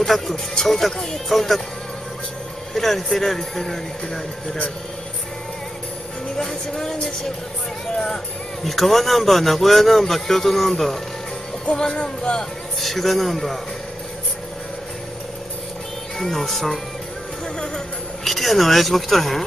ンタックンタックンタックフェラーリフェラーリフェラーリフェラーリフェラーリ。何が始まるんでしょうかこれから。三河ナンバー名古屋ナンバー京都ナンバー。おこまナンバー。滋賀ナンバー。変なおっさん。来てやな親父も来とらへん？あ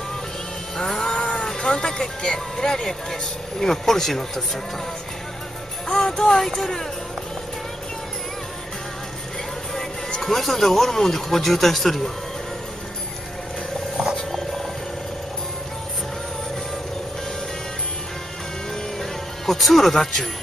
あカウンタックやっけ？フェラーリやっけ？今ポルシェ乗ったらちょっああドア開いとるこの人のとこおるもんでここ渋滞しとるよ。ここ通路だっちゅうの。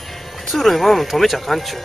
通路にこんなもん止めちゃあかんちゅうの。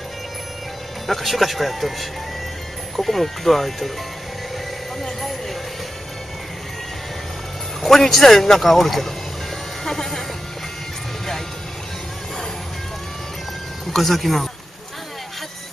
なんかシュカシュカやっとるし。ここもドア開いとる。ここに1台なんかおるけど。岡崎の初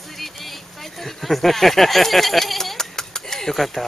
釣りでいっぱい取りました よかった。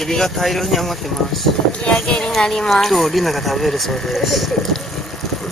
エビが大量に余ってます。引き上げになります。今日リナが食べるそうです。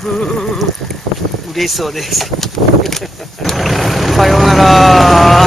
嬉しそうです。さようなら。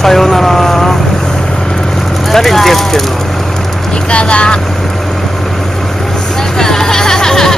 さようなら。誰に手振ってんの？イカだ。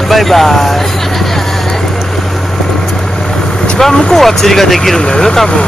バイバイ。一番向こうは釣りができるんだよね多分。うん。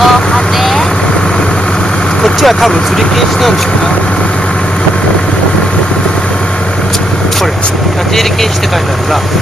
合計こっちは多分釣り禁止なんでしょうなこれ立ち入り禁止って書いてあるな。で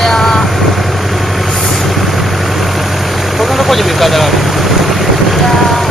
じゃあこんなとこにもイカダがある。じゃあ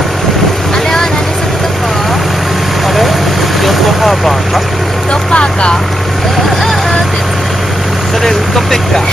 あれは何するとこ？あれ？ヨットハーバーか？ウッドパー。カーうーうーって。それウッドペッカー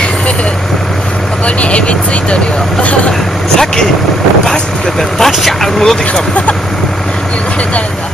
ここにエビついとるよ。さっきバスって言ったらバッシャー戻ってきたもん。言われたんだ。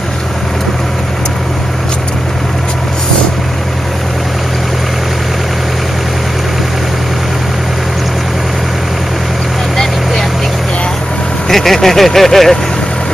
何肉やってきて。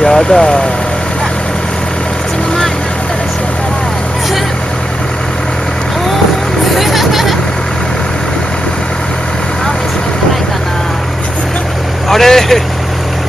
やだ口の前になったら塩辛いあー塩辛いかなあれ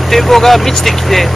堤防が満ちてきて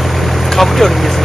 かぶりよるんですよ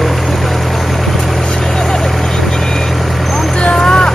本当だ。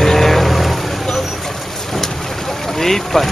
えー、目いっぱい。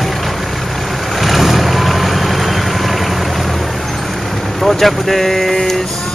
到着です。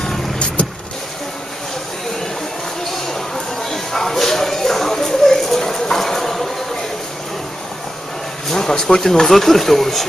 なんかあそこ行って覗いとる人おるし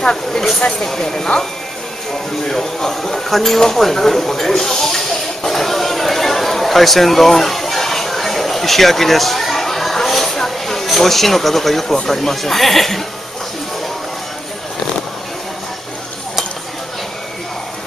すくって食べさせてくれるのカニはほやね海鮮丼石焼きです美味しいのかどうかよくわかりません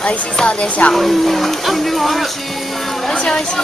美味しそうでしょあ、でも美味しい美味しい美味しい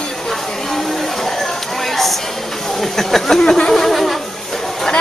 これ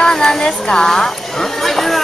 は何ですか？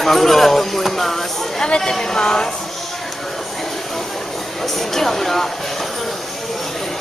マグロ。食べてみます。おすげえ油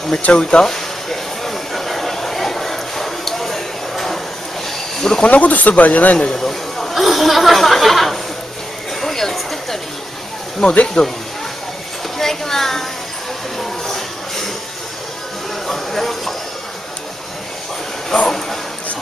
めっちゃ浮いた？俺こんなことしてる場合じゃないんだけど。もうできとる？いただきます。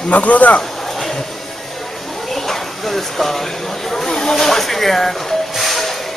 マグロだどうですか？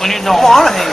おにもうあらへん。よ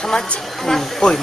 ハマチう。んぽいね。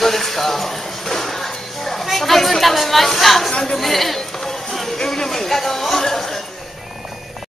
どうですか？半分食べました